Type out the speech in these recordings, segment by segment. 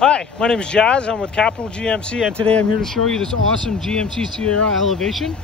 Hi, my name is Jazz. I'm with Capital GMC, and today I'm here to show you this awesome GMC Sierra Elevation.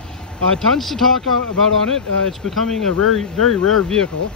Uh, tons to talk about on it. Uh, it's becoming a very, very rare vehicle.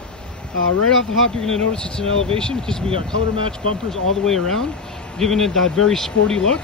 Uh, right off the hop, you're going to notice it's an Elevation because we got color match bumpers all the way around, giving it that very sporty look.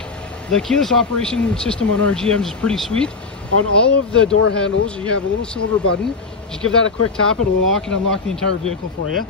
The keyless operation system on our GMs is pretty sweet. On all of the door handles, you have a little silver button. Just give that a quick tap, it'll lock and unlock the entire vehicle for you.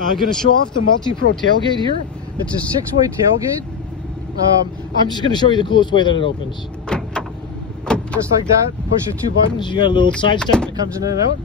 I'm uh, going to show off the multi-pro tailgate here. It's a six-way tailgate. Um, I'm just going to show you the coolest way that it opens. Just like that, push the two buttons, you got a little side step that comes in and out.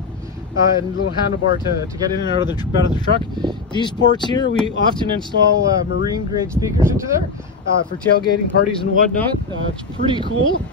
Uh, and a little handlebar to, to get in and out of the bed of the truck. These ports here, we often install uh, marine grade speakers into there uh, for tailgating parties and whatnot. Uh, it's pretty cool.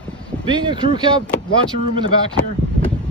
Being a crew cab, lots of room in the back here.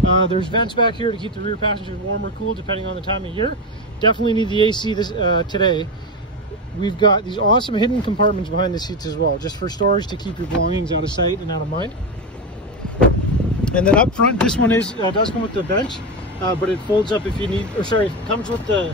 Uh, there's vents back here to keep the rear passengers warm or cool depending on the time of year. Definitely need the AC this uh, today We've got these awesome hidden compartments behind the seats as well, just for storage to keep your belongings out of sight and out of mind. And then up front, this one is uh, does come with the bench, uh, but it folds up if you need, or sorry, it comes with the,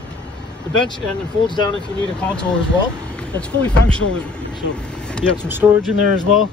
the bench and it folds down if you need a console as well. It's fully functional, so you have some storage in there as well.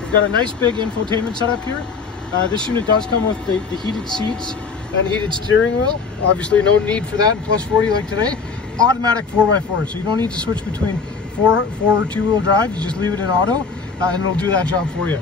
We've got a nice big infotainment setup here. Uh, this unit does come with the, the heated seats and heated steering wheel. Obviously no need for that in plus 40 like today automatic 4x4, so you don't need to switch between four, four or two-wheel drive. You just leave it in auto, uh, and it'll do that job for you.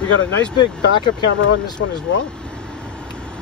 We got a nice big backup camera on this one as well.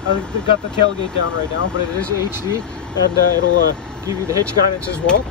I think we've got the tailgate down right now, but it is HD, and uh, it'll uh, give you the hitch guidance as well.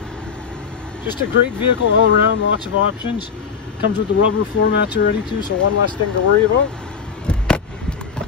Just a great vehicle all around, lots of options. Comes with the rubber floor mats already too, so one less thing to worry about.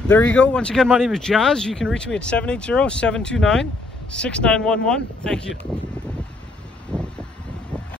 There you go. Once again, my name is Jazz. You can reach me at 780 729 6911. Thank you.